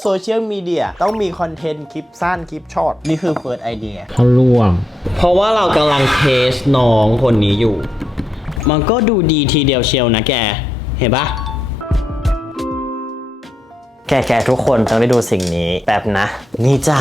โซเชียลมีเดียต้องมีคอนเทนต์คลิปสั้นคลิปช็อตนี่คือเฟิร์สไอเดียเขาล่วงเพราะว่าเรากำลังเทสน้องคนนี้อยู่ มันก็ดูดีทีเดียวเชียวนะแก เห็นปะแกแกทุกคนต้องได้ดูสิ่งนี้แป๊บนะ นี่จ้ะ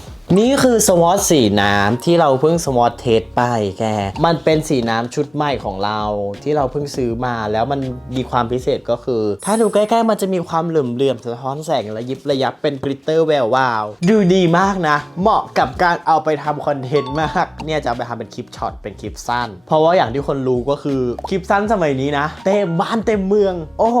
นี่คือสวอตสีน้ำที่เราเพิ่งสวอตเทสไปแก มันเป็นสีน้ำชุดใหม่ของเรา ที่เราเพิ่งซื้อมาแล้วมันมีความพิเศษก็คือ ถ้าดูใกล้ๆมันจะมีความเหลื่อมๆสะท้อนแสงระยิบระยับเป็นกริตเตอร์แวววาว ดูดีมากนะ เหมาะกับการเอาไปทำคอนเทนต์มาก เนี่ยจะเอาไปทำเป็นคลิปช็อตเป็นคลิปสั้น เพราะว่าอย่างที่คนรู้ก็คือคลิปสั้นสมัยนี้นะเต็มบ้านเต็มเมือง โอ้โห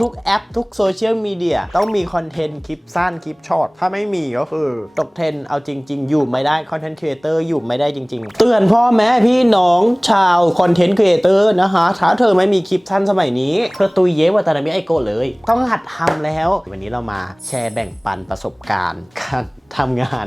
ทุกแอปทุกโซเชียลมีเดียต้องมีคอนเทนต์คลิปสั้นคลิปช็อตถ้าไม่มีก็คือตกเทรนเอาจริงๆ อยู่ไม่ได้คอนเทนต์ครีเอเตอร์อยู่ไม่ได้จริง ๆ เตือนพ่อแม่พี่น้องชาวคอนเทนต์ครีเอเตอร์นะคะถ้าเธอไม่มีคลิปสั้นสมัยนี้เธอตุยเยวาตานามิไอโกเลย ต้องหัดทำแล้ว วันนี้เรามาแชร์แบ่งปันประสบการณ์การทำงาน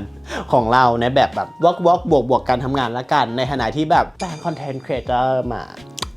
ของเราในแบบแบบวอกวอกบวกบวกการทำงานละกัน ในขณะที่แบบแต่งคอนเทนต์ครีเอเตอร์มา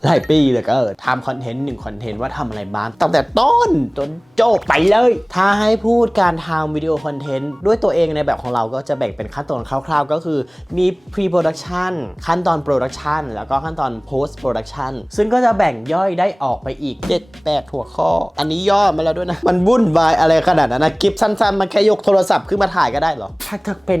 หลายปีเลยก็เออทำคอนเทนต์หนึ่งคอนเทนต์ว่าทำอะไรบ้างตั้งแต่ต้นจนจบไปเลย ถ้าให้พูดการทำวิดีโอคอนเทนต์ด้วยตัวเองในแบบของเราก็จะแบ่งเป็นขั้นตอนคร่าวๆ ก็คือมี pre production ขั้นตอน production แล้วก็ขั้นตอน post production ซึ่งก็จะแบ่งย่อยได้ออกไปอีก 7 8 หัวข้อ อันนี้ย่อมาแล้วด้วยนะ มันวุ่นวายอะไรขนาดนั้นนะคลิปสั้นๆ มันแค่ยกโทรศัพท์ขึ้นมาถ่ายก็ได้หรอ ถ้าจะเป็น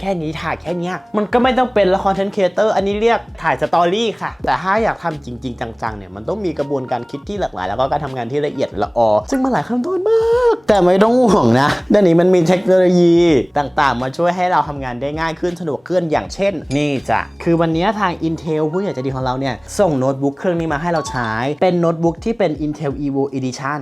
แค่นี้ถ่ายแค่นี้มันก็ไม่ต้องเป็นละครเทนครีเอเตอร์อันนี้เรียกถ่ายสตอรี่ค่ะ แต่ถ้าอยากทำจริง ๆ จังๆเนี่ยมันต้องมีกระบวนการคิดที่หลากหลาย แล้วก็การทำงานที่ละเอียดละออซึ่งมันหลายขั้นตอนมาก แต่ไม่ต้องห่วงนะเดี๋ยวนี้มันมีเทคโนโลยีต่างๆ มาช่วยให้เราทำงานได้ง่ายขึ้นสะดวกขึ้นอย่างเช่น นี่จ้ะคือวันนี้ทาง Intel ผู้ใหญ่ใจดีของเราเนี่ยส่งโน้ตบุ๊กเครื่องนี้มาให้เราใช้เป็นโน้ตบุ๊กที่เป็น Intel Evo Edition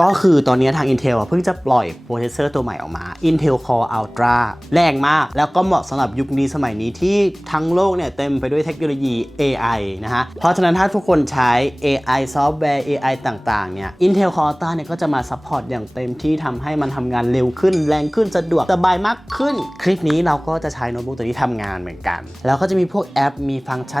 ก็คือตอนนี้ทาง Intel อะเพิ่งจะปล่อยโปรเซสเซอร์ตัวใหม่ออกมา Intel Core Ultra แรงมาก แล้วก็เหมาะสำหรับยุคนี้สมัยนี้ที่ทั้งโลกเนี่ยเต็มไปด้วยเทคโนโลยี AI นะฮะเพราะฉะนั้นถ้าทุกคนใช้ AI ซอฟต์แวร์ AI ต่างๆ เนี่ย Intel Core Ultra เนี่ยก็จะมาซัพพอร์ตอย่างเต็มที่ทำให้มันทำงานเร็วขึ้น แรงขึ้น สะดวก สบายมากขึ้น คลิปนี้เราก็จะใช้โน้ตบุ๊กตัวนี้ทำงานเหมือนกัน แล้วก็จะมีพวกแอป มีฟังก์ชั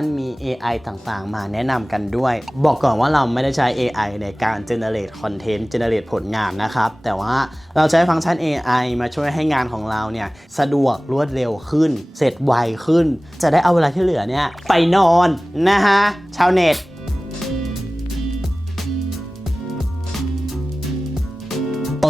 น มี AI ต่างๆ มาแนะนำกันด้วย บอกก่อนว่าเราไม่ได้ใช้ AI ในการ generate content generate ผลงานนะครับ แต่ว่าเราใช้ฟังก์ชัน AI มาช่วยให้งานของเราเนี่ยสะดวกรวดเร็วขึ้น เสร็จไวขึ้น จะได้เอาเวลาที่เหลือเนี่ยไปนอนนะฮะชาวเน็ต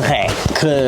อเคคือ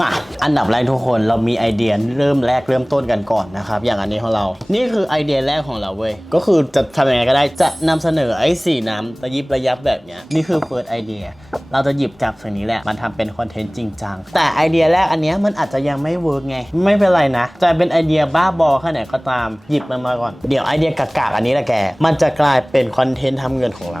มาอันดับแรกทุกคนเรามีไอเดียเริ่มแรกเริ่มต้นกันก่อนนะครับ อย่างอันนี้ของเรา นี่คือไอเดียแรกของเราเว้ยก็คือจะทำยังไงก็ได้จะนำเสนอไอ้สีน้ำระยิบระยับแบบเนี้ยนี่คือเฟิร์สไอเดียเราจะหยิบจากสิ่งนี้แหละมันทำเป็นคอนเทนต์จริงจังแต่ไอเดียแรกอันเนี้ยมันอาจจะยังไม่เวิร์กไง ไม่เป็นไรนะจะเป็นไอเดียบ้าบอแค่ไหนก็ตามหยิบมันมาก่อน เดี๋ยวไอเดียกากๆอันนี้แหละแกมันจะกลายเป็นคอนเทนต์ทำเงินของเร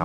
า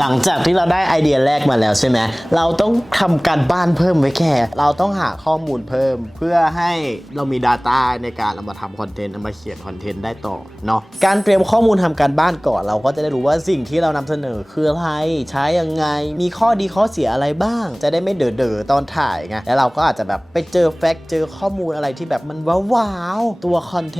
หลังจากที่เราได้ไอเดียแรกมาแล้วใช่ไหมเราต้องทำการบ้านเพิ่มไว้แค่ เราต้องหาข้อมูลเพิ่ม เพื่อให้เรามี Data ในการเอามาทำคอนเทนต์เอามาเขียนคอนเทนต์ได้ต่อเนาะการเตรียมข้อมูลทำการบ้านก่อนเราก็จะได้รู้ว่าสิ่งที่เรานำเสนอคืออะไรใช้ยังไง มีข้อดีข้อเสียอะไรบ้าง จะได้ไม่เด๋อๆตอนถ่ายไงแล้วเราก็อาจจะแบบไปเจอแฟกต์เจอข้อมูลอะไรที่แบบมันว้าวๆตัวคอนเท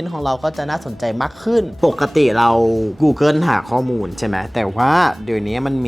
นต์ของเราก็จะน่าสนใจมากขึ้น ปกติเรา Google หาข้อมูลใช่ไหมแต่ว่าเดี๋ยวนี้มันมี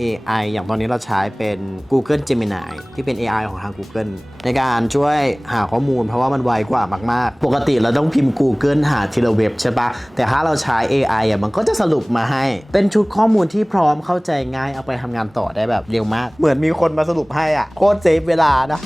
AI อย่างตอนนี้เราใช้เป็น Google Gemini ที่เป็น AI ของทาง Google ในการช่วยหาข้อมูลเพราะว่ามันไวกว่ามาก ๆ ปกติเราต้องพิมพ์ Google หาทีละเว็บใช่ปะแต่ถ้าเราใช้ AI อะมันก็จะสรุปมาให้ เป็นชุดข้อมูลที่พร้อมเข้าใจง่ายเอาไปทำงานต่อได้แบบเร็วมาก เหมือนมีคนมาสรุปให้อะโคตรเซฟเวลานะ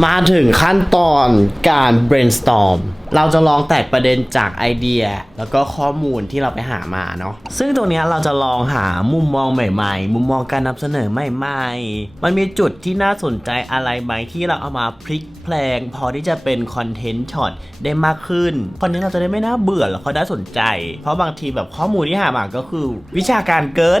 มาถึงขั้นตอนการ brainstorm เราจะลองแตกประเด็นจากไอเดีย แล้วก็ข้อมูลที่เราไปหามาเนาะซึ่งตรงนี้เราจะลองหามุมมองใหม่ ๆ มุมมองการนำเสนอใหม่ๆ มันมีจุดที่น่าสนใจอะไรไหมที่เราเอามาพลิกแพลง พอที่จะเป็นคอนเทนต์ช็อตได้มากขึ้นคอนเทนต์เราจะได้ไม่น่าเบื่อแล้วก็น่าสนใจ เพราะบางทีแบบข้อมูลที่หามาก็คือ วิชาการเกิน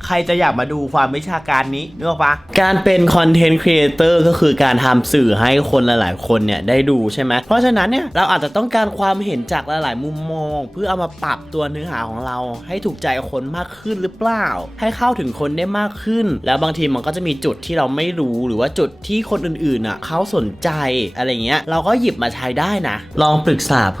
ใครจะอยากมาดูความวิชาการนี้นึกออกปะการเป็นคอนเทนต์ครีเอเตอร์ก็คือการทำสื่อให้คนหลาย ๆ คนเนี่ยได้ดูใช่ไหมเพราะฉะนั้นเนี่ยเราอาจจะต้องการความเห็นจากหลาย ๆ มุมมอง เพื่อเอามาปรับตัวเนื้อหาของเรา ให้ถูกใจคนมากขึ้นหรือเปล่า ให้เข้าถึงคนได้มากขึ้น แล้วบางทีมันก็จะมีจุดที่เราไม่รู้หรือว่าจุดที่คนอื่น ๆ อะเขาสนใจอะไรเงี้ย เราก็หยิบมาใช้ได้นะ ลองปรึกษาเ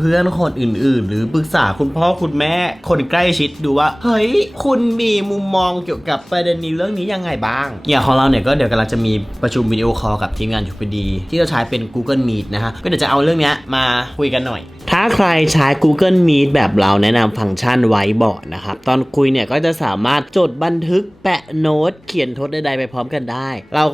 พื่อนคนอื่น ๆ หรือปรึกษาคุณพ่อคุณแม่คนใกล้ชิดดูว่า เฮ้ย คุณมีมุมมองเกี่ยวกับประเด็นนี้เรื่องนี้ยังไงบ้างอย่างของเราเนี่ยก็เดี๋ยวกำลังจะมีประชุมวิดีโอคอลกับทีมงานอยู่พอดี ที่เราใช้เป็น Google Meet นะฮะก็เดี๋ยวจะเอาเรื่องเนี้ยมาคุยกันหน่อยถ้าใครใช้ Google Meet แบบเราแนะนำฟังก์ชันไว้บอร์ดนะครับ ตอนคุยเนี่ยก็จะสามารถจดบันทึกแปะโน้ต เขียนโทษใดๆไปพร้อมกันได้ เรา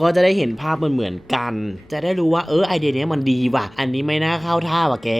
ก็จะได้เห็นภาพมันเหมือนกัน จะได้รู้ว่าเออไอเดียเนี้ยมันดีว่ะ อันนี้ไม่น่าเข้าท่าว่ะแก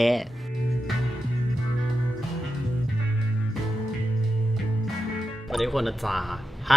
วันนี้คนอาจารย์ไฮ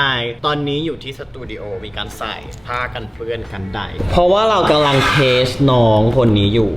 ตอนนี้อยู่ที่สตูดิโอมีการใส่ผ้ากันเปื้อนกันได้เพราะว่าเรากำลังเทสน้องคนนี้อยู่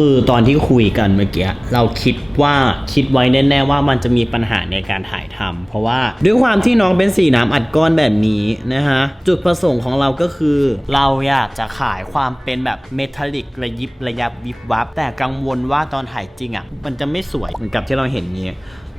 คือตอนที่คุยกันเมื่อกี้เราคิดว่าคิดไว้แน่ๆว่ามันจะมีปัญหาในการถ่ายทำเพราะว่าด้วยความที่น้องเป็นสีน้ำอัดก้อนแบบนี้นะฮะจุดประสงค์ของเราก็คือ เราอยากจะขายความเป็นแบบเมทัลลิกระยิบระยับวิบวับ แต่กังวลว่าตอนถ่ายจริงอะมันจะไม่สวยเหมือนกับที่เราเห็นนี้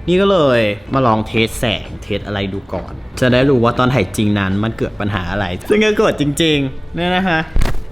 นี่ก็เลยมาลองเทสแสงเทสอะไรดูก่อน จะได้รู้ว่าตอนถ่ายจริงนั้นมันเกิดปัญหาอะไร ซึ่งก็เกิดจริงๆเนี่ยนะฮะ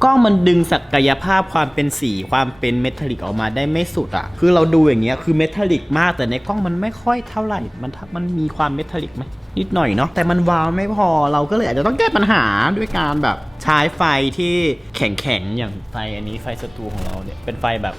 กล้องมันดึงศักยภาพความเป็นสีความเป็นเมทัลลิกออกมาได้ไม่สุดอะคือเราดูอย่างเงี้ยคือเมทัลลิกมากแต่ในกล้องมันไม่ค่อยเท่าไหร่ มันมันมีความเมทัลลิกไหมนิดหน่อยเนาะแต่มันวาวไม่พอเราก็เลยอาจจะต้องแก้ปัญหาด้วยการแบบใช้ไฟที่แข็งๆอย่างไฟอันนี้ไฟสตูของเราเนี่ยเป็นไฟแบบ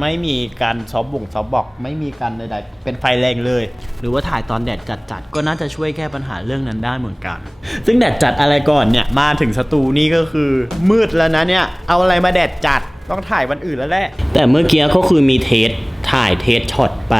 ไม่มีการซอฟบ่งซอฟบอก ไม่มีการใดๆเป็นไฟแรงเลย หรือว่าถ่ายตอนแดดจัดๆก็น่าจะช่วยแก้ปัญหาเรื่องนั้นได้เหมือนกัน ซึ่งแดดจัดอะไรก่อนเนี่ยมาถึงสตูนี่ก็คือ มืดแล้วนะเนี่ยเอาอะไรมาแดดจัดต้องถ่ายวันอื่นแล้วแหละ แต่เมื่อกี้ก็คือมีเทสถ่ายเทสช็อตไป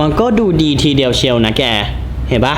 มันก็ดูดีทีเดียวเชียวนะแก เห็นปะ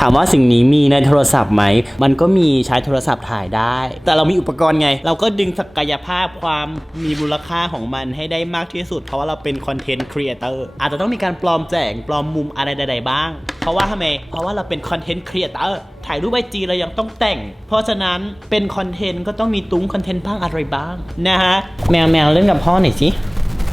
ถามว่าสิ่งนี้มีในโทรศัพท์ไหม มันก็มีใช้โทรศัพท์ถ่ายได้ แต่เรามีอุปกรณ์ไง เราก็ดึงศักยภาพความมีมูลค่าของมันให้ได้มากที่สุด เพราะว่าเราเป็นคอนเทนต์ครีเอเตอร์อาจจะต้องมีการปลอมแสงปลอมมุมอะไรใด ๆ บ้าง เพราะว่าทำไม เพราะว่าเราเป็นคอนเทนต์ครีเอเตอร์ถ่ายรูปไอจีเรายังต้องแต่ง เพราะฉะนั้นเป็นคอนเทนต์ก็ต้องมีตุ้งคอนเทนต์บ้างอะไรบ้างนะฮะแมวแมวเล่นกับพ่อหน่อยสิ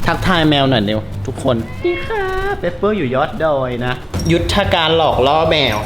ทักทายแมวหน่อยเร็วทุกคนดีค่ะเปเปอร์อยู่ยอดดอยนะ ยุทธการหลอกล่อแมว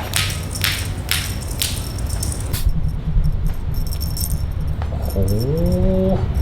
โ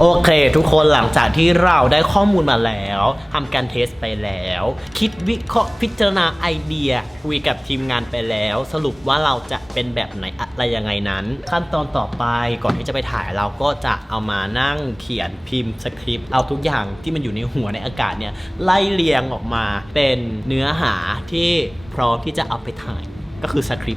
โอเค ทุกคนหลังจากที่เราได้ข้อมูลมาแล้วทำการเทสไปแล้ว คิดวิเคราะห์พิจารณาไอเดียคุยกับทีมงานไปแล้ว สรุปว่าเราจะเป็นแบบไหนอะไรยังไงนั้น ขั้นตอนต่อไปก่อนที่จะไปถ่ายเราก็จะเอามานั่งเขียนพิมพ์สคริปต์เอาทุกอย่างที่มันอยู่ในหัวในอากาศเนี่ยไล่เรียงออกมาเป็นเนื้อหาที่พร้อมที่จะเอาไปถ่าย ก็คือสคริป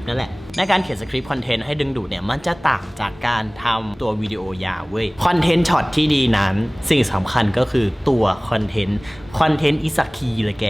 ต์นั่นแหละ ในการเขียนสคริปต์คอนเทนต์ให้ดึงดูดเนี่ย มันจะต่างจากการทำตัววิดีโอยาวเว้ย คอนเทนต์ช็อตที่ดีนั้น สิ่งสำคัญก็คือตัวคอนเทนต์ คอนเทนต์อิสักคีเลยแก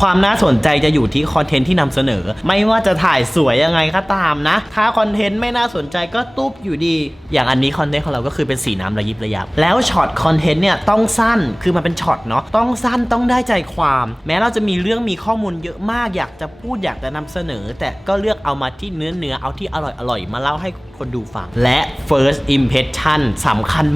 ความน่าสนใจจะอยู่ที่คอนเทนต์ที่นำเสนอ ไม่ว่าจะถ่ายสวยยังไงก็ตามนะ ถ้าคอนเทนต์ไม่น่าสนใจก็ตุ๊บอยู่ดี อย่างอันนี้คอนเทนต์ของเราก็คือเป็นสีน้ำระยิบระยับ แล้วช็อตคอนเทนต์เนี่ยต้องสั้นคือมันเป็นช็อตเนาะต้องสั้นต้องได้ใจความ แม้เราจะมีเรื่องมีข้อมูลเยอะมากอยากจะพูดอยากจะนำเสนอ แต่ก็เลือกเอามาที่เนื้อเนื้อเอาที่อร่อยอร่อยมาเล่าให้คนดูฟังและ first impression สำคัญ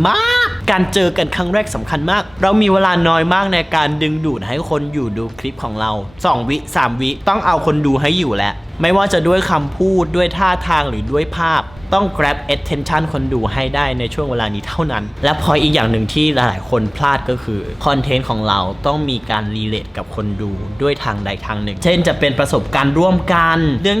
มาก การเจอกันครั้งแรกสำคัญมาก เรามีเวลาน้อยมากในการดึงดูดให้คนอยู่ดูคลิปของเรา 2 วิ 3 วิต้องเอาคนดูให้อยู่แล้ว ไม่ว่าจะด้วยคำพูดด้วยท่าทางหรือด้วยภาพ ต้อง grab attention คนดูให้ได้ในช่วงเวลานี้เท่านั้น และพออีกอย่างหนึ่งที่หลายๆ คนพลาดก็คือคอนเทนต์ของเราต้องมีการรีเลทกับคนดูด้วยทางใดทางหนึ่ง เช่นจะเป็นประสบการณ์ร่วมกัน เรื่อง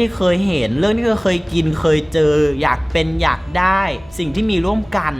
ที่เคยเห็น เรื่องที่เคยกินเคยเจอ อยากเป็นอยากได้ สิ่งที่มีร่วมกัน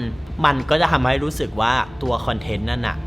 มันก็จะทำให้รู้สึกว่าตัวคอนเทนต์นั่นน่ะ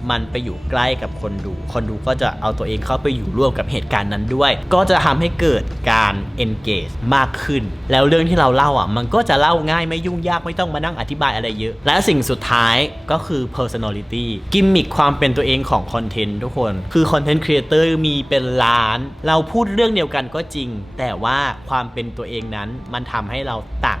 มันไปอยู่ใกล้กับคนดู คนดูก็จะเอาตัวเองเข้าไปอยู่ร่วมกับเหตุการณ์นั้นด้วย ก็จะทำให้เกิดการ engage มากขึ้น แล้วเรื่องที่เราเล่าอะ มันก็จะเล่าง่ายไม่ยุ่งยากไม่ต้องมานั่งอธิบายอะไรเยอะ และสิ่งสุดท้ายก็คือ personality กิมมิคความเป็นตัวเองของคอนเทนต์ทุกคน คือ content creator มีเป็นล้าน เราพูดเรื่องเดียวกันก็จริง แต่ว่าความเป็นตัวเองนั้นมันทำให้เราต่าง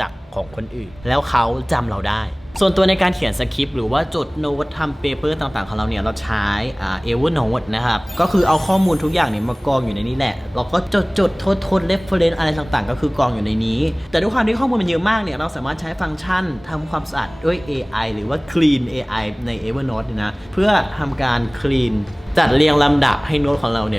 จากของคนอื่น แล้วเขาจำเราได้ ส่วนตัวในการเขียนสคริปต์หรือว่าจดโน้ตทำเปเปอร์ต่างๆ ของเราเนี่ย เราใช้อ่าเอเวอร์โนะครับ ก็คือเอาข้อมูลทุกอย่างเนี่ยมากองอยู่ในนี้แหละ เราก็จดจดทดทดเลฟเฟรนอะไรต่างๆ ก็คือกองอยู่ในนี้ แต่ด้วยความที่ข้อมูลมันเยอะมากเนี่ย เราสามารถใช้ฟังก์ชันทำความสะอาดด้วย AI หรือว่า clean AI ใน Evernote เนี่ยนะ เพื่อทำการ clean จัดเรียงลำดับให้โน้ตของเราเนี่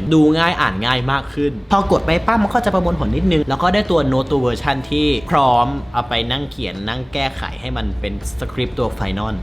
ยดูง่ายอ่านง่ายมากขึ้น พอกดไปป้ามันก็จะประมวลผลนิดนึง แล้วก็ได้ตัวโน้ตตัวเวอร์ชันที่พร้อมเอาไปนั่งเขียนนั่งแก้ไขให้มันเป็นสคริปต์ตัวไฟนอล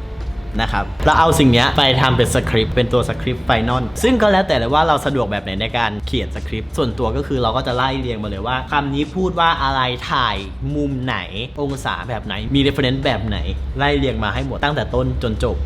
นะครับเราเอาสิ่งนี้ไปทำเป็นสคริปต์เป็นตัวสคริปต์ไฟนอลซึ่งก็แล้วแต่เลยว่าเราสะดวกแบบไหนในการเขียนสคริปต์ส่วนตัวก็คือเราก็จะไล่เรียงมาเลยว่าคำนี้พูดว่าอะไรถ่ายมุมไหน องศาแบบไหนมี reference แบบไหน ไล่เรียงมาให้หมดตั้งแต่ต้นจนจบ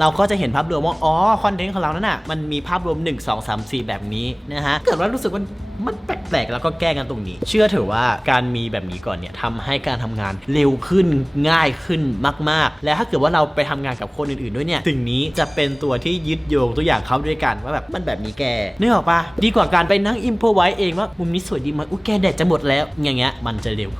เราก็จะเห็นภาพรวมว่าอ๋อคอนเทนต์ของเรานั้นน่ะมันมีภาพรวม 1 2 3 4 แบบนี้นะฮะเกิดว่ารู้สึกว่ามันแปลกๆ แล้วก็แก้กันตรงนี้ เชื่อเถอะว่าการมีแบบนี้ก่อนเนี่ยทำให้การทำงานเร็วขึ้นง่ายขึ้นมาก ๆ และถ้าเกิดว่าเราไปทำงานกับคนอื่นๆด้วยเนี่ยสิ่งนี้จะเป็นตัวที่ยึดโยงตัวอย่างเขาด้วยกันว่าแบบมันแบบนี้แกนึกออกปะดีกว่าการไปนั่งอิมพอไว้เองว่ามุมนี้สวยดีไหมอุ้ยแกแดดจะหมดแล้วอย่างเงี้ยมันจะเร็ว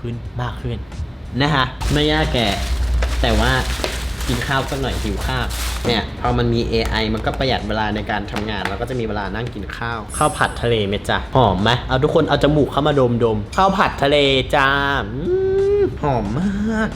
ขึ้นมากขึ้นนะฮะไม่ยากแกแต่ว่า กินข้าวสักหน่อยหิวข้าวเนี่ยพอมันมี AI มันก็ประหยัดเวลาในการทำงานเราก็จะมีเวลานั่งกินข้าวข้าวผัดทะเลไหมจ๊ะหอมไหมเอาทุกคนเอาจมูกเข้ามาดมดมข้าวผัดทะเลจ้าหอมมาก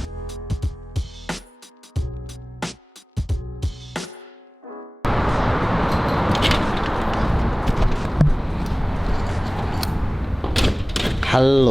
ฮัลโหล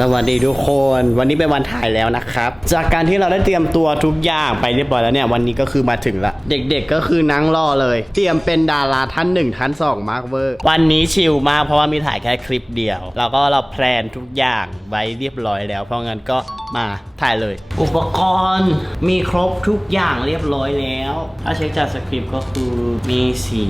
สวัสดีทุกคนวันนี้เป็นวันถ่ายแล้วนะครับ จากการที่เราได้เตรียมตัวทุกอย่างไปเรียบร้อยแล้วเนี่ยวันนี้ก็คือมาถึงละเด็กๆก็คือนั่งรอเลย เตรียมเป็นดาราท่านหนึ่งท่านสองมาร์กเวอร์วันนี้ชิลมากเพราะว่ามีถ่ายแค่คลิปเดียว แล้วก็เราแพลนทุกอย่างไว้เรียบร้อยแล้ว เพราะงั้นก็มาถ่ายเลย อุปกรณ์มีครบทุกอย่างเรียบร้อยแล้ว ถ้าเช็คจากสคริปต์ก็คือมีสี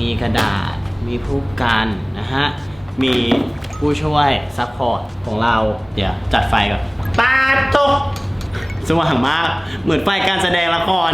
มีกระดาษ มีผู้กันนะฮะมี ผู้ช่วยซัพพอร์ตของเรา เดี๋ยวจัดไฟก่อนตาตกสว่างมาก เหมือนไฟการแสดงละคร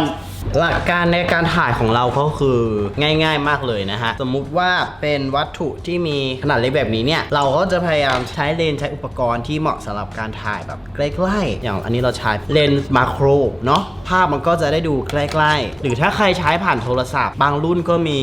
หลักการในการถ่ายของเราก็คือง่าย ๆ มากเลยนะฮะ สมมุติว่าเป็นวัตถุที่มีขนาดเล็กแบบนี้เนี่ย เราก็จะพยายามใช้เลนส์ใช้อุปกรณ์ที่เหมาะสำหรับการถ่ายแบบใกล้ๆ อย่างอันนี้เราใช้เลนส์มาโครเนาะภาพมันก็จะได้ดูใกล้ๆ หรือถ้าใครใช้ผ่านโทรศัพท์ บางรุ่นก็มี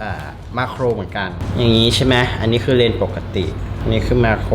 เอ่อมาโครเหมือนกัน อย่างนี้ใช่ไหมอันนี้คือเลนส์ปกติ อันนี้คือมาโคร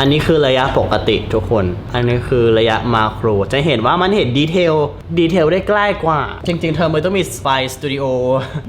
อันนี้คือระยะปกติทุกคน อันนี้คือระยะมาโคร จะเห็นว่ามันเห็นดีเทล ดีเทลได้ใกล้กว่า จริง ๆ เธอไม่ต้องมีไฟสตูดิโอ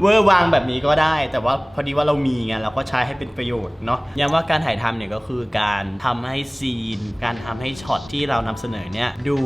เวอร์วางแบบนี้ก็ได้ แต่ว่าพอดีว่าเรามีไงเราก็ใช้ให้เป็นประโยชน์เนาะย้ำว่าการถ่ายทำเนี่ยก็คือการทำให้ซีน การทำให้ช็อตที่เรานำเสนอเนี่ยดู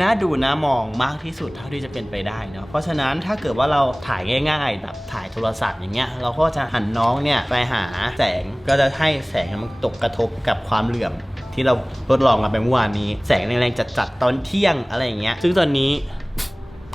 น่าดูน่ามองมากที่สุดเท่าที่จะเป็นไปได้เนาะ เพราะฉะนั้นถ้าเกิดว่าเราถ่ายง่ายๆแบบถ่ายโทรศัพท์อย่างเงี้ยเราก็จะหันน้องเนี่ยไปหาแสงก็จะให้แสงมันตกกระทบกับความเหลื่อม ที่เราทดลองกันไปเมื่อวานนี้ แสงแรงๆจัดๆตอนเที่ยงอะไรอย่างเงี้ย ซึ่งตอนนี้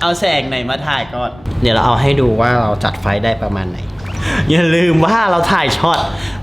เอาแสงไหนมาถ่ายก่อน เดี๋ยวเราเอาให้ดูว่าเราจัดไฟได้ประมาณไหน อย่าลืมว่าเราถ่ายช็อต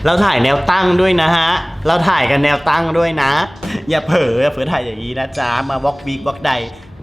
เราถ่ายแนวตั้งด้วยนะฮะ เราถ่ายกันแนวตั้งด้วยนะ อย่าเผลออย่าเผลอถ่ายอย่างนี้นะจ๊ะ มาบล็อกวีกบล็อกใด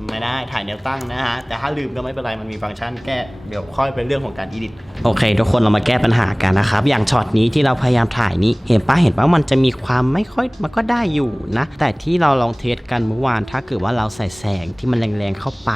ไม่ได้ถ่ายแนวตั้งนะฮะ แต่ถ้าลืมก็ไม่เป็นไร มันมีฟังก์ชันแก้ เดี๋ยวค่อยเป็นเรื่องของการอีดิทโอเค ทุกคนเรามาแก้ปัญหากันนะครับ อย่างช็อตนี้ที่เราพยายามถ่ายนี้ เห็นปะเห็นปะมันจะมีความไม่ค่อยมันก็ได้อยู่นะ แต่ที่เราลองเทสกันเมื่อวานถ้าเกิดว่าเราใส่แสงที่มันแรงๆเข้าไป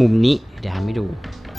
มุมนี้เดี๋ยวทำให้ดู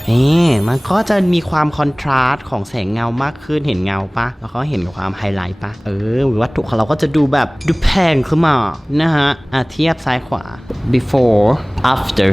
นี่มันก็จะมีความคอนทราสต์ของแสงเงามากขึ้นเห็นเงาปะแล้วก็เห็นความไฮไลท์ปะเออวัตถุของเราก็จะดูแบบดูแพงขึ้นมานะฮะอะเทียบซ้ายขวา before after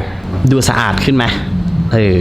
ดูสะอาดขึ้นไหมเออ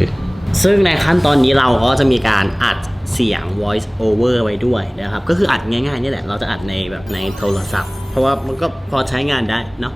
ซึ่งในขั้นตอนนี้เราก็จะมีการอัดเสียง voice over ไว้ด้วยนะครับ ก็คืออัดง่ายๆนี่แหละ เราจะอัดในแบบในโทรศัพท์ เพราะว่ามันก็พอใช้งานได้เนาะ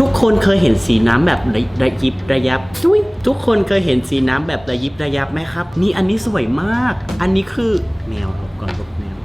ทุกคนเคยเห็นสีน้ำแบบระระยิบระยับจุ้ยทุกคนเคยเห็นสีน้ำแบบระยิบระยับไหมครับ นี่อันนี้สวยมาก อันนี้คือแมวหลบก่อนหลบแมว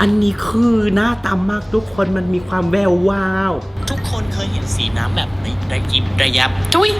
อันนี้คือหน้าตามากทุกคนมันมีความแวววาว ทุกคนเคยเห็นสีน้ำแบบระยิบระยับจุ้ย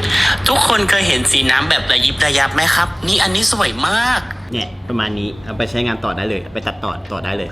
ทุกคนเคยเห็นสีน้ำแบบระยิบระยับไหมครับ นี่อันนี้สวยมากเนี่ยประมาณนี้เอาไปใช้งานต่อได้เลยเอาไปตัดต่อต่อได้เลย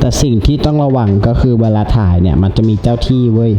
แต่สิ่งที่ต้องระวังก็คือเวลาถ่ายเนี่ยมันจะมีเจ้าที่เว้ย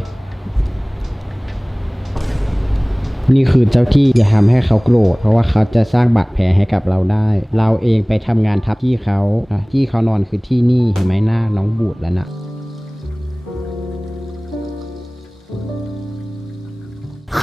นี่คือเจ้าที่อย่าทำให้เขาโกรธ เพราะว่าเขาจะสร้างบาดแผลให้กับเราได้ เราเองไปทำงานทับที่เขาอะที่เขานอนคือที่นี่เห็นไหมหน้าน้องบูดแล้วนะ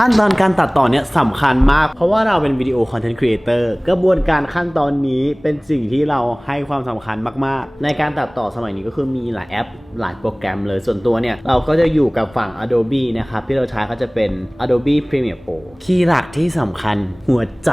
ขั้นตอนการตัดต่อเนี่ยสำคัญมาก เพราะว่าเราเป็นวิดีโอคอนเทนต์ครีเอเตอร์กระบวนการขั้นตอนนี้เป็นสิ่งที่เราให้ความสำคัญมาก ๆ ในการตัดต่อสมัยนี้ก็คือมีหลายแอป หลายโปรแกรมเลยส่วนตัวเนี่ย เราก็จะอยู่กับฝั่ง Adobe นะครับ ที่เราใช้ก็จะเป็น Adobe Premiere Pro คีย์หลักที่สำคัญหัวใจ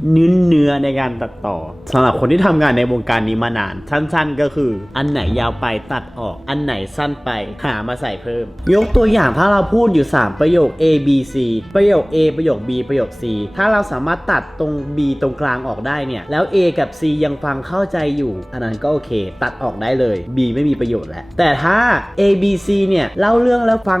เนื้อเนื้อในการตัดต่อสำหรับคนที่ทำงานในวงการนี้มานาน สั้น ๆ ก็คือ อันไหนยาวไปตัดออก อันไหนสั้นไปหามาใส่เพิ่ม ยกตัวอย่างถ้าเราพูดอยู่ 3 ประโยค A B C ประโยค A ประโยค B ประโยค C ถ้าเราสามารถตัดตรง B ตรงกลางออกได้เนี่ย แล้ว A กับ C ยังฟังเข้าใจอยู่ อันนั้นก็โอเค ตัดออกได้เลย B ไม่มีประโยชน์แล้ว แต่ถ้า A B C เนี่ยเล่าเรื่องแล้วฟัง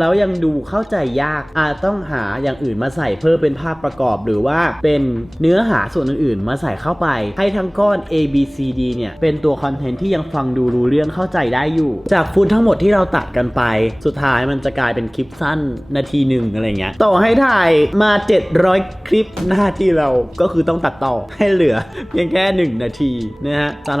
แล้วยังดูเข้าใจยาก อาจต้องหาอย่างอื่นมาใส่เพิ่มเป็นภาพประกอบ หรือว่าเป็นเนื้อหาส่วนอื่นๆ มาใส่เข้าไป ให้ทั้งก้อน A B C D เนี่ยเป็นตัวคอนเทนต์ที่ยังฟังดูรู้เรื่องเข้าใจได้อยู่ จากฟุตทั้งหมดที่เราตัดกันไป สุดท้ายมันจะกลายเป็นคลิปสั้นนาทีหนึ่งอะไรเงี้ยต่อให้ถ่ายมา 700 คลิปหน้าที่เราก็คือต้องตัดต่อให้เหลือ เพียงแค่ 1 นาทีนะฮะสำห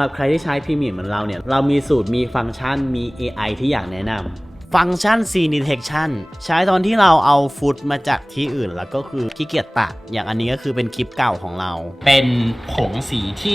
รับใครที่ใช้พรีเมียร์เหมือนเราเนี่ย เรามีสูตรมีฟังก์ชันมี AI ที่อยากแนะนำฟังก์ชัน Scene Detection ใช้ตอนที่เราเอาฟุตมาจากที่อื่นแล้วก็คือขี้เกียจตัด อย่างอันนี้ก็คือเป็นคลิปเก่าของเรา เป็นผงสีที่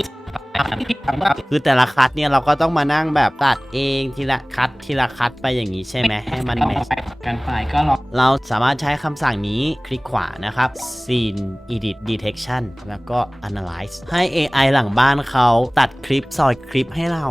คือแต่ละคัดเนี่ยเราก็ต้องมานั่งแบบตัดเองทีละคัดทีละคัดไปอย่างนี้ใช่ไหมให้มันแมทกันไปก็ลองเราสามารถใช้คำสั่งนี้คลิกขวานะครับ Scene Edit Detection แล้วก็ Analyze ให้ AI หลังบ้านเขาตัดคลิปซอยคลิปให้เรา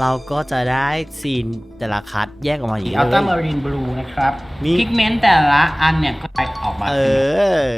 เราก็จะได้ซีนแต่ละคัดแยกออกมาอย่างนี้อัลเลตรายมารีนบลูนะครับมีพิกเมนต์แต่ละอันเนี่ยก็ไปออกมา เออ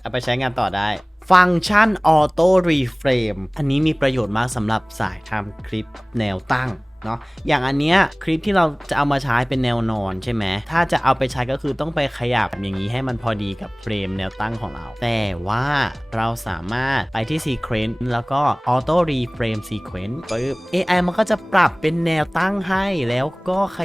เอาไปใช้งานต่อได้ ฟังก์ชัน Auto Reframe อันนี้มีประโยชน์มากสำหรับสายทำคลิปแนวตั้งเนาะอย่างอันเนี้ยคลิปที่เราจะเอามาใช้เป็นแนวนอนใช่ไหมถ้าจะเอาไปใช้ก็คือต้องไปขยับอย่างนี้ให้มันพอดีกับเฟรมแนวตั้งของเรา แต่ว่าเราสามารถไปที่ Sequence แล้วก็ Auto Reframe Sequence ปึ๊บ AI มันก็จะปรับเป็นแนวตั้งให้แล้วก็ข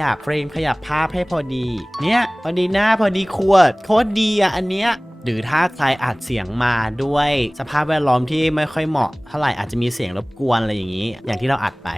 ยับเฟรมขยับภาพให้พอดี เนี่ยพอดีหน้าพอดีขวดโคตรดีอะอันเนี้ย หรือถ้าใครอัดเสียงมาด้วยสภาพแวดล้อมที่ไม่ค่อยเหมาะเท่าไหร่อาจจะมีเสียงรบกวนอะไรอย่างนี้ อย่างที่เราอัดไป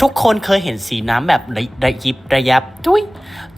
ทุกคนเคยเห็นสีน้ำแบบระระยิบระยับทุย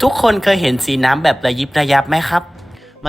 ทุกคนเคยเห็นสีน้ำแบบระยิบระยับไหมครับ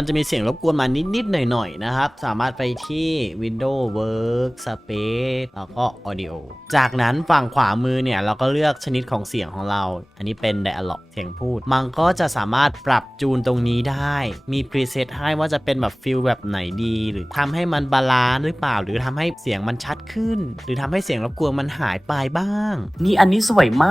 มันจะมีเสียงรบกวนมานิดๆหน่อยๆนะครับ สามารถไปที่ Windows Work Space แล้วก็ Audio จากนั้นฝั่งขวามือเนี่ย เราก็เลือกชนิดของเสียงของเรา อันนี้เป็น Dialog เสียงพูด มันก็จะสามารถปรับจูนตรงนี้ได้ มีพรีเซตให้ว่าจะเป็นแบบฟิลแบบไหนดี หรือทำให้มันบาลานซ์หรือเปล่า หรือทำให้เสียงมันชัดขึ้น หรือทำให้เสียงรบกวนมันหายไปบ้าง นี่อันนี้สวยม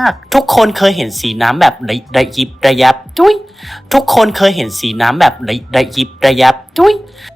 าก ทุกคนเคยเห็นสีน้ำแบบระรยิบระยับทุยทุกคนเคยเห็นสีน้ำแบบระยิบระยับทุย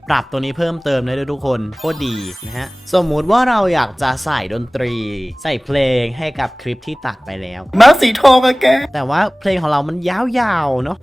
ปรับตัวนี้เพิ่มเติมได้ด้วยทุกคนโคตรดีนะฮะ สมมุติว่าเราอยากจะใส่ดนตรี ใส่เพลงให้กับคลิปที่ตัดไปแล้ว มาสีทองอะแก แต่ว่าเพลงของเรามันยาวๆเนาะ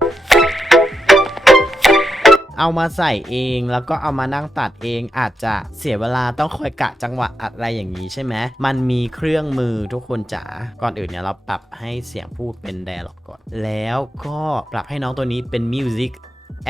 เอามาใส่เองแล้วก็เอามานั่งตัดเองอาจจะเสียเวลาต้องคอยกะจังหวะอะไรอย่างนี้ใช่ไหมมันมีเครื่องมือทุกคนจ๋าก่อนอื่นเนี่ยเราปรับให้เสียงพูดเป็นแดร์ล็อกก่อน แล้วก็ปรับให้น้องตัวนี้เป็นมิวสิก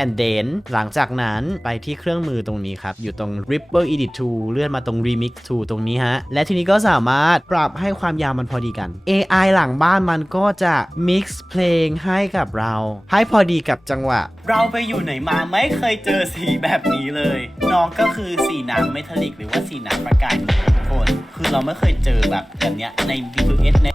and then หลังจากนั้นไปที่เครื่องมือตรงนี้ครับ อยู่ตรง Ripple Edit Tool เลื่อนมาตรง Remix Tool ตรงนี้ฮะ และทีนี้ก็สามารถปรับให้ความยาวมันพอดีกัน AI หลังบ้านมันก็จะ mix เพลงให้กับเรา ให้พอดีกับจังหวะ เราไปอยู่ไหนมาไม่เคยเจอสีแบบนี้เลย น้องก็คือสีน้ำเมทัลลิกหรือว่าสีน้ำประกายทุกคน คือเราไม่เคยเจอแบบแบบเนี้ยใน BTS ใน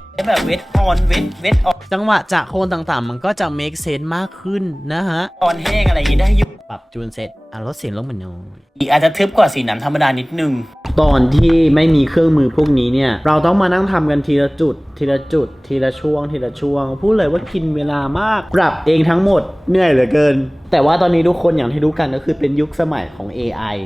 แบบเวทออนเวทเวทออนจังหวะจากโคนต่างๆ มันก็จะ make sense มากขึ้นนะฮะตอนแห้งอะไรอย่างนี้ได้อยู่ปรับจูนเสร็จอะลดเสียงลงมาหน่อยอีกอาจจะทึบกว่าสีน้ำธรรมดานิดนึง ตอนที่ไม่มีเครื่องมือพวกนี้เนี่ย เราต้องมานั่งทำกันทีละจุด ทีละจุด ทีละช่วง ทีละช่วง พูดเลยว่ากินเวลามาก ปรับเองทั้งหมด เหนื่อยเหลือเกิน แต่ว่าตอนนี้ทุกคนอย่างที่รู้กันก็คือเป็นยุคสมัยของ AI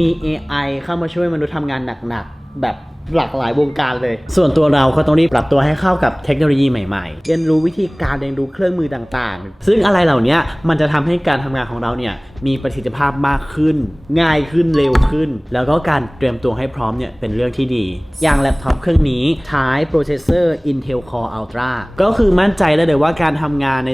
มี AI เข้ามาช่วยมนุษย์ทำงานหนักๆแบบ หลากหลายวงการเลย ส่วนตัวเราก็ต้องรีบปรับตัวให้เข้ากับเทคโนโลยีใหม่ๆ เรียนรู้วิธีการเรียนรู้เครื่องมือต่างๆ ซึ่งอะไรเหล่านี้มันจะทำให้การทำงานของเราเนี่ยมีประสิทธิภาพมากขึ้น ง่ายขึ้นเร็วขึ้น แล้วก็การเตรียมตัวให้พร้อมเนี่ยเป็นเรื่องที่ดี อย่างแล็ปท็อปเครื่องนี้ใช้โปรเซสเซอร์ Intel Core Ultra ก็คือมั่นใจได้เลยว่าการทำงานใน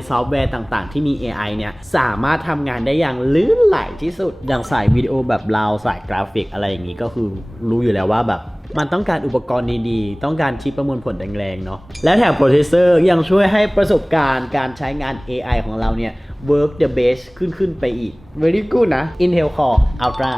ซอฟต์แวร์ต่างๆ ที่มี AI เนี่ยสามารถทำงานได้อย่างลื่นไหลที่สุด อย่างสายวิดีโอแบบเราสายกราฟิกอะไรอย่างนี้ก็คือรู้อยู่แล้วว่าแบบ มันต้องการอุปกรณ์ดีๆ ต้องการชิปประมวลผลแรงๆเนาะ และแถมโปรเซสเซอร์ยังช่วยให้ประสบการณ์การใช้งาน AI ของเราเนี่ย work the best ขึ้นขึ้นไปอีก very good นะ Intel Core Ultra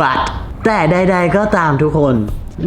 but แต่ใดๆก็ตามทุกคน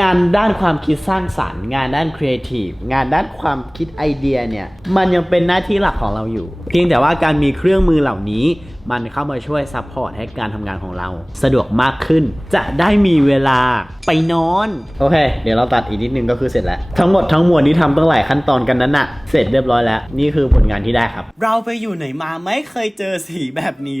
งานด้านความคิดสร้างสรรค์ งานด้านครีเอทีฟงานด้านความคิดไอเดียเนี่ย มันยังเป็นหน้าที่หลักของเราอยู่ เพียงแต่ว่าการมีเครื่องมือเหล่านี้ มันเข้ามาช่วยซัพพอร์ตให้การทำงานของเรา สะดวกมากขึ้น จะได้มีเวลาไปนอน โอเค เดี๋ยวเราตัดอีกนิดนึงก็คือเสร็จแล้ว ทั้งหมดทั้งมวลที่ทำตั้งหลายขั้นตอนกันนั้นน่ะ เสร็จเรียบร้อยแล้ว นี่คือผลงานที่ได้ครับ เราไปอยู่ไหนมาไม่เคยเจอสีแบบนี้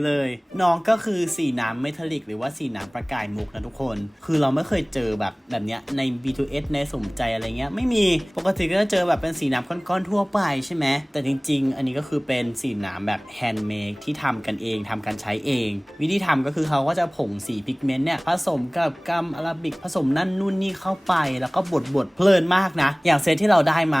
เลย น้องก็คือสีน้ำเมทัลลิก หรือว่าสีน้ำประกายมุกนะทุกคน คือเราไม่เคยเจอแบบแบบเนี้ยใน B2S ในสมใจอะไรเงี้ยไม่มีปกติก็จะเจอแบบเป็นสีน้ำก้อนๆทั่วไปใช่ไหมแต่จริง ๆ อันนี้ก็คือเป็นสีน้ำแบบแฮนด์เมดที่ทำกันเองทำกันใช้เอง วิธีทำก็คือเขาก็จะผงสีพิกเมนต์เนี่ยผสมกับกัมอาราบิกผสมนั่นนู่นนี่เข้าไป แล้วก็บดบดเพลินมากนะ อย่างเซตที่เราได้มา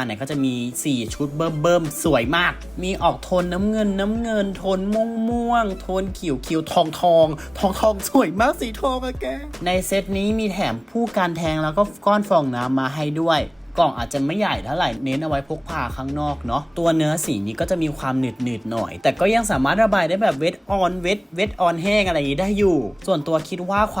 เนี่ยก็จะมี 4 ชุดเบิ่มเบิ่มสวยมาก มีออกโทนน้ำเงินน้ำเงิน โทนม่วงม่วงโทนเขียวเขียวทองทองทองทองสวยมากสีทองอะแกในเซตนี้มีแถมผู้การแทงแล้วก็ก้อนฟองน้ำมาให้ด้วย กล่องอาจจะไม่ใหญ่เท่าไหร่เน้นเอาไว้พกพาข้างนอกเนาะตัวเนื้อสีนี้ก็จะมีความหนืดหนืดๆหน่อย แต่ก็ยังสามารถระบายได้แบบเวทออนเวทเวทออนแห้งอะไรอย่างนี้ได้อยู่ ส่วนตัวคิดว่าคว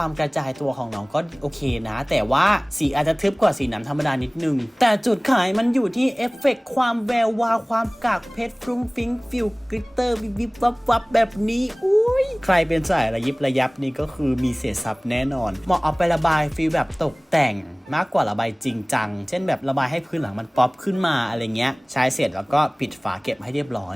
ามกระจายตัวของน้องก็โอเคนะ แต่ว่าสีอาจจะทึบกว่าสีน้ำธรรมดานิดนึง แต่จุดขายมันอยู่ที่เอฟเฟกต์ความแวววาวความกากเพชรฟรุ้งฟิ้งฟิลกริตเตอร์วิบวิบวับวับแบบนี้อุ้ยใครเป็นสายระยิบระยับนี่ก็คือมีเศษซับแน่นอนเหมาะเอาไประบายฟิลแบบตกแต่งมากกว่าระบายจริงจัง เช่นแบบระบายให้พื้นหลังมันป๊อปขึ้นมาอะไรเงี้ย ใช้เสร็จแล้วก็ปิดฝาเก็บให้เรียบร้อย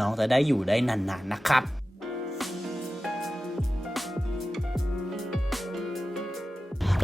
น้องจะได้อยู่ได้นานๆนะครับ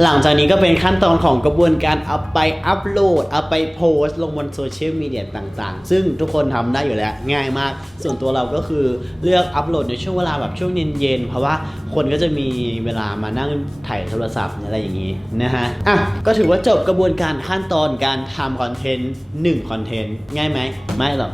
หลังจากนี้ก็เป็นขั้นตอนของกระบวนการเอาไปอัปโหลด เอาไปโพสต์ลงบนโซเชียลมีเดียต่างๆ ซึ่งทุกคนทำได้อยู่แล้วง่ายมาก ส่วนตัวเราก็คือเลือกอัปโหลดในช่วงเวลาแบบช่วงเย็นๆ เพราะว่าคนก็จะมีเวลามานั่งถ่ายโทรศัพท์อะไรอย่างนี้นะฮะ อะ ก็ถือว่าจบกระบวนการขั้นตอนการทำคอนเทนต์1คอนเทนต์ง่ายไหมไม่หรอก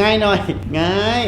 ง่ายหน่อย ง่าย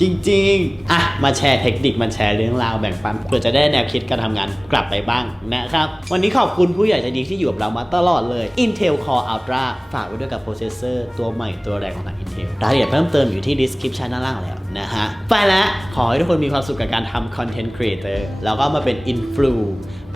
จริงๆ อะ มาแชร์เทคนิคมาแชร์เรื่องราวแบ่งปันเพื่อจะได้แนวคิดการทำงานกลับไปบ้างนะครับวันนี้ขอบคุณผู้ใหญ่ใจดีที่อยู่กับเรามาตลอดเลย Intel Core Ultra ฝากไว้ด้วยกับโปรเซสเซอร์ตัวใหม่ตัวแรงของทาง Intel รายละเอียดเพิ่มเติมอยู่ที่ description ด้านล่างแล้วนะฮะ ไปแล้ว ขอให้ทุกคนมีความสุขกับการทำ content creator แล้วก็มาเป็น influ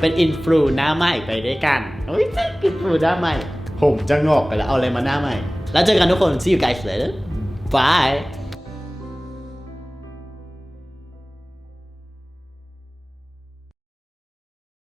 เป็น influ หน้าใหม่ไปด้วยกันโอ้ยจะ influ หน้าใหม่ ผมจะงอกไปแล้วเอาอะไรมาหน้าใหม่ แล้วเจอกันทุกคน see you guys later bye